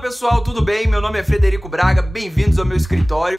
pessoal, tudo bem? Meu nome é Frederico Braga, bem-vindos ao meu escritório.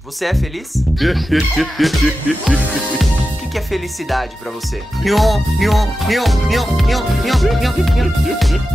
Você é feliz? O que que é felicidade pra você?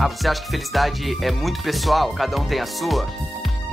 Ah, você acha que felicidade é muito pessoal? Cada um tem a sua?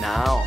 Não.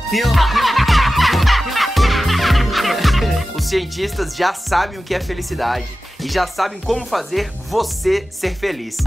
Os cientistas já sabem o que é felicidade e já sabem como fazer você ser feliz.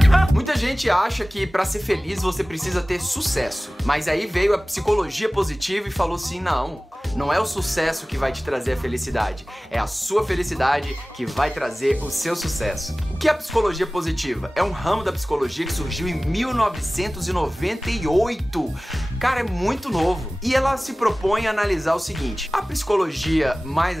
Muita gente acha que para ser feliz você precisa ter sucesso, mas aí veio a psicologia positiva e falou assim: não, não é o sucesso que vai te trazer a felicidade, é a sua felicidade que vai trazer o seu sucesso. O que é a psicologia positiva? É um ramo da psicologia que surgiu em 1998. Cara, é muito novo. E ela se propõe a analisar o seguinte: a psicologia mais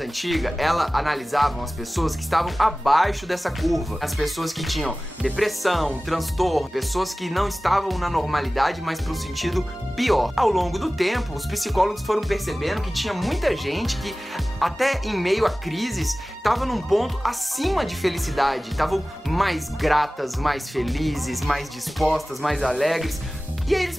antiga, ela analisava as pessoas que estavam abaixo dessa curva, as pessoas que tinham depressão, transtorno, pessoas que não estavam na normalidade, mas para o sentido pior. Ao longo do tempo, os psicólogos foram percebendo que tinha muita gente que até em meio a crises estava num ponto acima de felicidade, estavam mais gratas, mais felizes, mais dispostas, mais alegres. E aí eles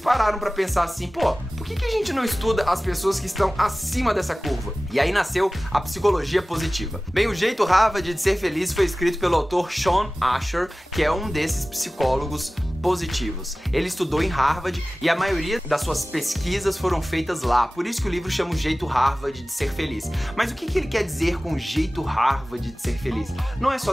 pararam para pensar assim, pô, que, que a gente não estuda as pessoas que estão acima dessa curva? E aí nasceu a psicologia positiva. Bem, o jeito Harvard de ser feliz foi escrito pelo autor Sean Asher, que é um desses psicólogos positivos. Ele estudou em Harvard e a maioria das suas pesquisas foram feitas lá. Por isso que o livro chama o jeito Harvard de ser feliz. Mas o que, que ele quer dizer com o jeito Harvard de ser feliz? Não é só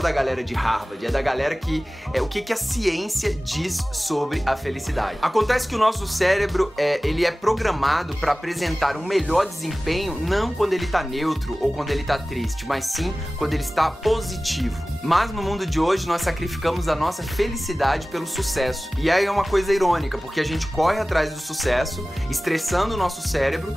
da galera de Harvard, é da galera que é o que, que a ciência diz sobre a felicidade. Acontece que o nosso cérebro é, ele é programado para apresentar um melhor desempenho não quando ele está neutro ou quando ele está triste, mas sim quando ele está positivo. Mas no mundo de hoje nós sacrificamos a nossa felicidade pelo sucesso. E aí é uma coisa irônica, porque a gente corre atrás do sucesso, estressando o nosso cérebro,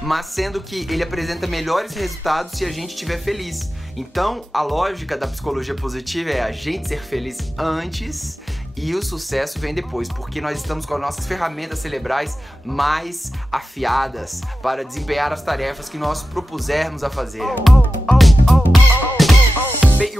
mas sendo que ele apresenta melhores resultados se a gente estiver feliz. Então, a lógica da psicologia positiva é a gente ser feliz antes e o sucesso vem depois, porque nós estamos com as nossas ferramentas cerebrais mais afiadas para desempenhar as tarefas que nós propusermos a fazer. Oh, oh, oh, e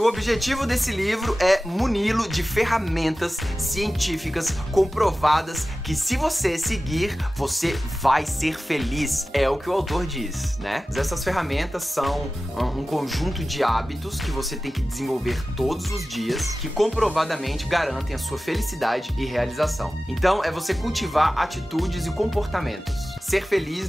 o objetivo desse livro é muni-lo de ferramentas científicas comprovadas que se você seguir, você vai ser feliz. É o que o autor diz, né? Essas ferramentas são um conjunto de hábitos que você tem que desenvolver todos os dias que comprovadamente garantem a sua felicidade e realização. Então, é você cultivar atitudes e comportamentos. Ser feliz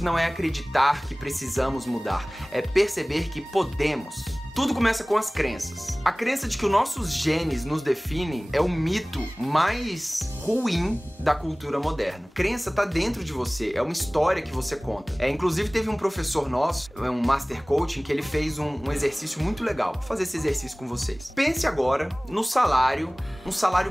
não é acreditar que precisamos mudar, é perceber que podemos. Tudo começa com as crenças. A crença de que os nossos genes nos definem é o mito mais ruim da cultura moderna. Crença tá dentro de você, é uma história que você conta. É, inclusive teve um professor nosso, é um master coaching, que ele fez um, um exercício muito legal. Vou fazer esse exercício com vocês. Pense agora no salário, um salário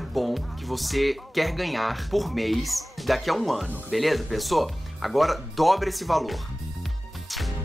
bom que você quer ganhar por mês daqui a um ano, beleza, pessoa? Agora dobra esse valor.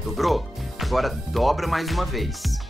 Dobrou? Agora dobra mais uma vez.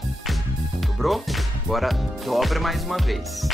Dobrou? Agora dobra mais uma vez.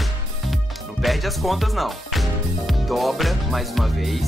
Não perde as contas não. Dobra mais uma vez.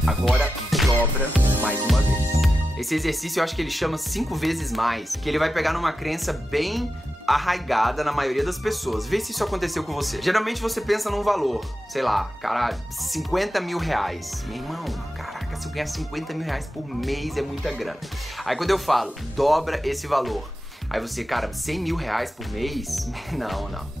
Agora dobra mais uma vez. Esse exercício eu acho que ele chama cinco vezes mais, que ele vai pegar numa crença bem arraigada na maioria das pessoas. Vê se isso aconteceu com você. Geralmente você pensa num valor, sei lá, caralho, 50 mil reais. Meu irmão, caraca, se eu ganhar 50 mil reais por mês é muita grana. Aí quando eu falo, dobra esse valor. Aí você, cara, 100 mil reais por mês? Não, não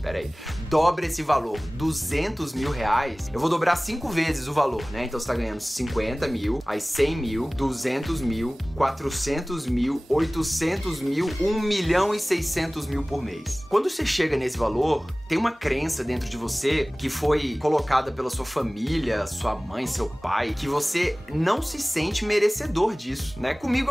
pera aí, dobra esse valor, 200 mil reais, eu vou dobrar 5 vezes o valor, né? Então você tá ganhando 50 mil, aí 100 mil, 200 mil, 400 mil, 800 mil, 1 milhão e 600 mil por mês. Quando você chega nesse valor, tem uma crença dentro de você que foi colocada pela sua família, sua mãe, seu pai, que você não se sente merecedor disso, né? Comigo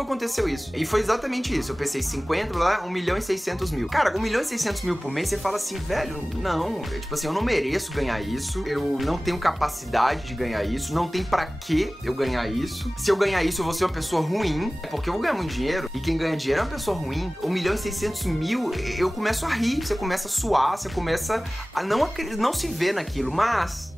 aconteceu isso. E foi exatamente isso. Eu pensei 50, lá, 1 milhão e 600 mil. Cara, 1 milhão e 600 mil por mês, você fala assim, velho, velho, não. É, tipo assim, eu não mereço ganhar isso. Eu não tenho capacidade de ganhar isso. Não tem para que eu ganhar isso. Se eu ganhar isso, eu vou ser uma pessoa ruim. É porque eu vou ganhar muito dinheiro. E quem ganha dinheiro é uma pessoa ruim. 1 milhão e 600 mil, eu começo a rir. Você começa a suar. Você começa a não, não se ver naquilo. Mas,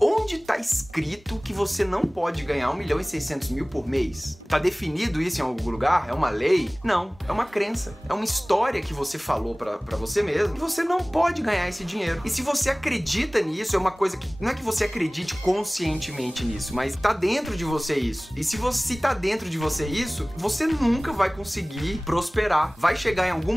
onde tá escrito que você não pode ganhar 1 milhão e 600 mil por mês? Tá definido isso em algum lugar? É uma lei? Não. É uma crença. É uma história que você falou para você mesmo. Você não pode ganhar esse dinheiro dinheiro. E se você acredita nisso, é uma coisa que não é que você acredite conscientemente nisso, mas tá dentro de você isso. E se você tá dentro de você isso, você nunca vai conseguir prosperar. Vai chegar em algum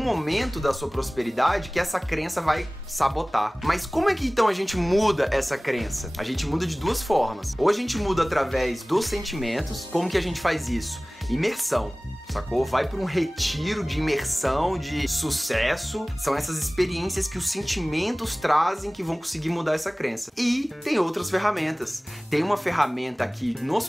momento da sua prosperidade que essa crença vai sabotar. Mas como é que então a gente muda essa crença? A gente muda de duas formas. Ou a gente muda através dos sentimentos. Como que a gente faz isso? Imersão sacou? Vai para um retiro de imersão, de sucesso. São essas experiências que os sentimentos trazem que vão conseguir mudar essa crença. E tem outras ferramentas. Tem uma ferramenta aqui nos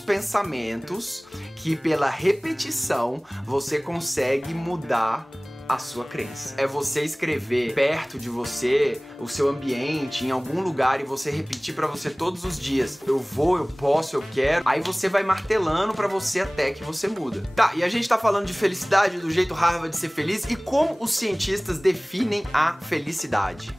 pensamentos que pela repetição você consegue mudar a sua crença. É você escrever perto de você, o seu ambiente, em algum lugar e você repetir para você todos os dias: eu vou, eu posso, eu quero. Aí você vai martelando para você até que você muda. Tá, e a gente tá falando de felicidade, do jeito Harvard de ser feliz e como os cientistas definem a felicidade.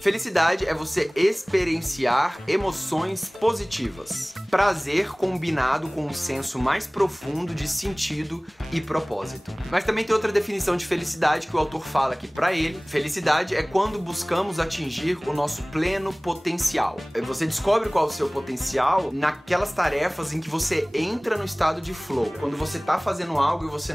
Felicidade é você experienciar emoções positivas. Prazer combinado com um senso mais profundo de sentido e propósito. Mas também tem outra definição de felicidade que o autor autor fala que para ele, felicidade é quando buscamos atingir o nosso pleno potencial. Você descobre qual é o seu potencial naquelas tarefas em que você entra no estado de flow. Quando você tá fazendo algo e você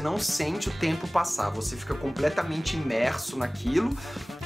não sente o tempo passar, você fica completamente imerso naquilo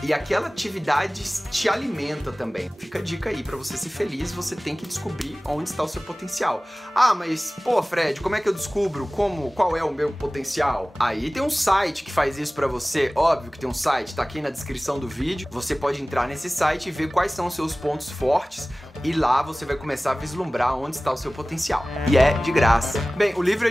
e aquela atividade te alimenta também. Fica a dica aí para você ser feliz, você tem que descobrir onde está o seu potencial. Ah, mas pô, Fred, como é que eu descubro como qual é o meu potencial? Aí tem um site que faz isso para você. Óbvio que tem um site, tá aqui na descrição do vídeo. Você pode entrar nesse site e ver quais são os seus pontos fortes e lá você vai começar a vislumbrar onde está o seu potencial. E é de graça. Bem, o livro é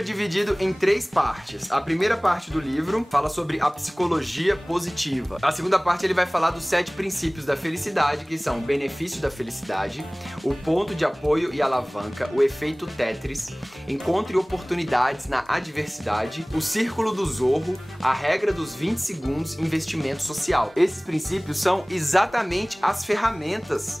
dividido em três partes. A primeira parte do livro fala sobre a psicologia positiva. A segunda parte ele vai falar dos sete princípios da felicidade, que são o benefício da felicidade, o ponto de apoio e alavanca, o efeito Tetris, encontre oportunidades na adversidade, o círculo do zorro, a regra dos 20 segundos, investimento social. Esses princípios são exatamente as ferramentas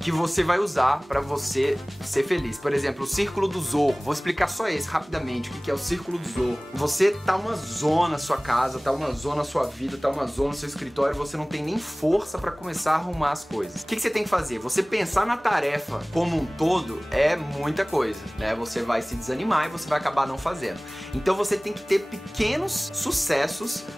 que você vai usar para você ser feliz. Por exemplo, o círculo do zorro. Vou explicar só esse rapidamente. O que é o círculo do zorro? Você tá uma zona na sua casa, tá uma zona na sua vida, tá uma zona seu escritório, você não tem nem força para começar a arrumar as coisas. O que, que você tem que fazer? Você pensar na tarefa como um todo é muita coisa, né? Você vai se desanimar e você vai acabar não fazendo. Então você tem que ter pequenos sucessos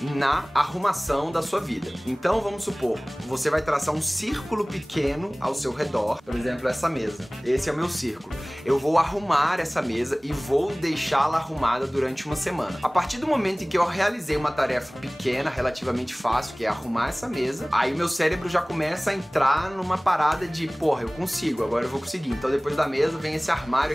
na arrumação da sua vida. Então vamos supor, você vai traçar um círculo pequeno ao seu redor, por exemplo, essa mesa. Esse é o meu círculo. Eu vou arrumar essa mesa e vou deixá-la arrumada durante uma semana. A partir do momento em que eu realizei uma tarefa pequena, relativamente fácil, que é arrumar essa mesa, aí meu cérebro já começa a entrar numa parada de, porra, eu consigo, agora eu vou conseguir. Então depois da mesa vem esse armário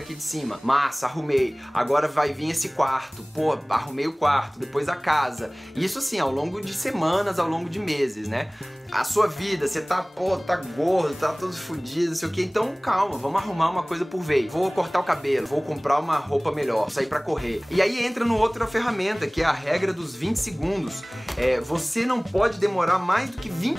aqui de cima. Massa, arrumei. Agora vai vir esse quarto. Pô, arrumei o quarto, depois a casa. Isso assim, ao longo de semanas, ao longo de meses, né? A sua vida, você tá, pô, tá gordo, tá todo fodido, não sei o que. Então, calma, vamos arrumar uma coisa por vez. Vou cortar o cabelo, vou comprar uma roupa melhor, sair para correr. E aí entra no outra ferramenta, que é a regra dos 20 segundos. É, você não pode demorar mais do que 20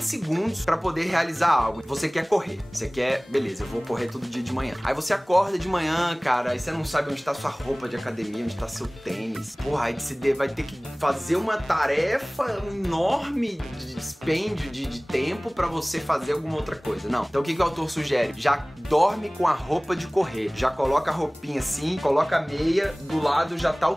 segundos para poder realizar algo. Você quer correr, você quer, beleza, eu vou correr todo dia de manhã. Aí você acorda de manhã, cara, aí você não sabe onde tá sua roupa de academia, onde tá seu tênis. Porra, aí você vai ter que fazer uma tarefa enorme de dispêndio de, de tempo para você fazer alguma outra coisa. Não. Então o que, que o autor sugere? Já dorme com a roupa de correr. Já coloca a roupinha assim, coloca a meia, do lado já tá o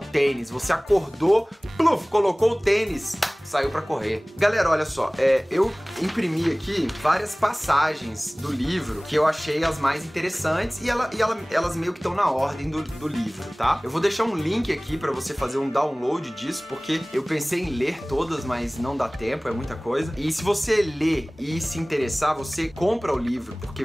tênis. Você acordou, pluf, colocou o tênis saiu para correr. Galera, olha só, é, eu imprimi aqui várias passagens do livro que eu achei as mais interessantes e, ela, e ela, elas meio que estão na ordem do, do livro, tá? Eu vou deixar um link aqui para você fazer um download disso, porque eu pensei em ler todas, mas não dá tempo, é muita coisa. E se você ler e se interessar, você compra o livro, porque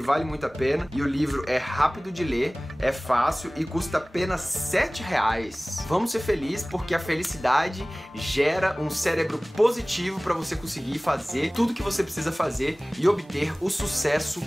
vale muito a pena. E o livro é rápido de ler, é fácil e custa apenas 7 reais. Vamos ser felizes porque a felicidade gera um cérebro positivo para você conseguir fazer tudo que você precisa fazer e obter o sucesso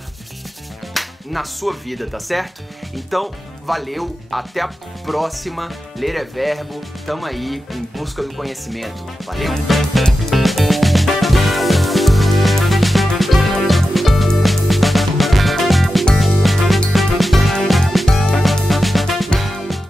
na sua vida, tá certo? Então, valeu, até a próxima. Ler é verbo, tamo aí em busca do conhecimento. Valeu!